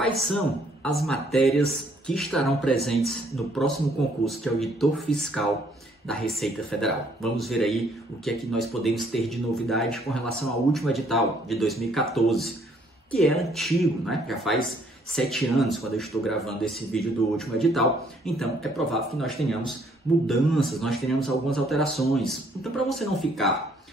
quais são as matérias que estarão presentes no próximo concurso de auditor fiscal da Receita Federal. Vamos ver aí o que é que nós podemos ter de novidade com relação ao último edital de 2014, que é antigo, né? já faz sete anos quando eu estou gravando esse vídeo do último edital, então é provável que nós tenhamos mudanças, nós tenhamos algumas alterações. Então, para você não ficar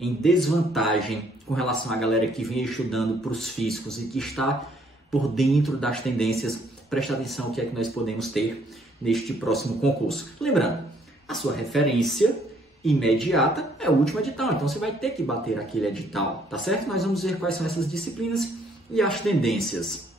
em desvantagem com relação à galera que vem estudando para os físicos e que está por dentro das tendências, preste atenção o que é que nós podemos ter neste próximo concurso. Lembrando, a sua referência imediata é o último edital, então você vai ter que bater aquele edital, tá certo? Nós vamos ver quais são essas disciplinas e as tendências.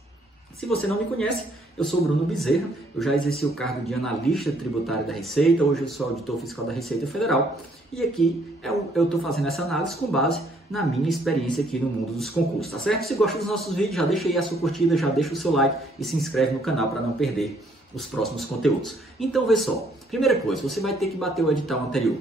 Se você não me conhece, eu sou Bruno Bezerra, eu já exerci o cargo de analista tributário da Receita, hoje eu sou auditor fiscal da Receita Federal e aqui eu estou fazendo essa análise com base na minha experiência aqui no mundo dos concursos, tá certo? Se gosta dos nossos vídeos, já deixa aí a sua curtida, já deixa o seu like e se inscreve no canal para não perder os próximos conteúdos. Então, vê só. Primeira coisa, você vai ter que bater o edital anterior.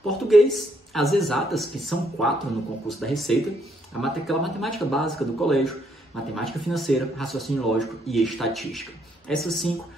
Português, as exatas, que são quatro no concurso da Receita, aquela matemática básica do colégio, matemática financeira, raciocínio lógico e estatística. Essas cinco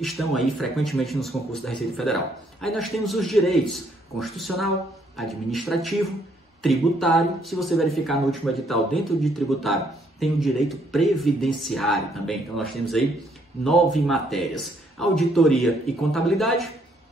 estão aí frequentemente nos concursos da Receita Federal. Aí nós temos os direitos constitucional, administrativo, tributário. Se você verificar no último edital, dentro de tributário, tem o direito previdenciário também. Então, nós temos aí nove matérias. Auditoria e contabilidade,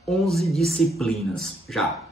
11 disciplinas já.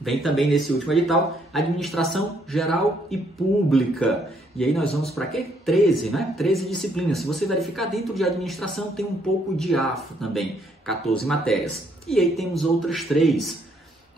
Vem também nesse último edital, administração geral e pública. E aí nós vamos para quê? 13, né? 13 disciplinas. Se você verificar dentro de administração, tem um pouco de AFO também, 14 matérias. E aí temos outras três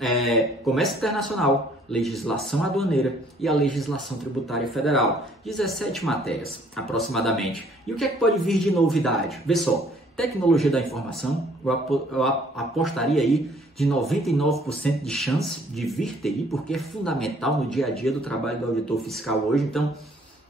é, comércio internacional, legislação aduaneira e a legislação tributária federal. 17 matérias, aproximadamente. E o que é que pode vir de novidade? Vê só, tecnologia da informação, eu apostaria aí de 99% de chance de vir TI, porque é fundamental no dia a dia do trabalho do auditor fiscal hoje. Então,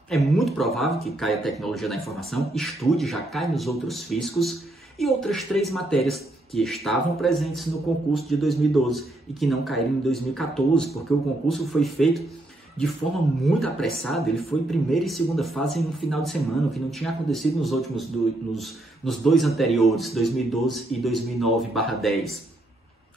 é muito provável que caia a tecnologia da informação, estude, já cai nos outros fiscos. E outras três matérias que estavam presentes no concurso de 2012 e que não caíram em 2014, porque o concurso foi feito de forma muito apressada. Ele foi primeira e segunda fase em um final de semana, o que não tinha acontecido nos últimos do, nos, nos dois anteriores, 2012 e 2009/10.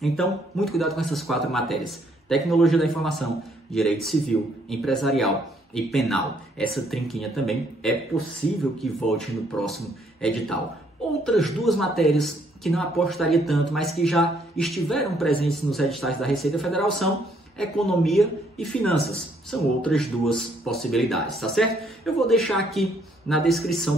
Então, muito cuidado com essas quatro matérias: tecnologia da informação, direito civil, empresarial e penal. Essa trinquinha também é possível que volte no próximo edital. Outras duas matérias que não apostaria tanto, mas que já estiveram presentes nos editais da Receita Federal são economia e finanças. São outras duas possibilidades, tá certo? Eu vou deixar aqui na descrição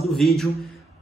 do vídeo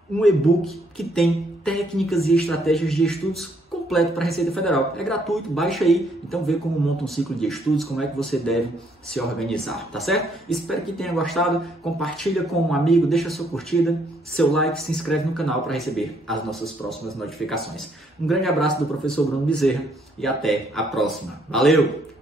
um e-book que tem técnicas e estratégias de estudos completo para a Receita Federal. É gratuito, baixa aí, então vê como monta um ciclo de estudos, como é que você deve se organizar, tá certo? Espero que tenha gostado, compartilha com um amigo, deixa sua curtida, seu like, se inscreve no canal para receber as nossas próximas notificações. Um grande abraço do professor Bruno Bezerra e até a próxima. Valeu!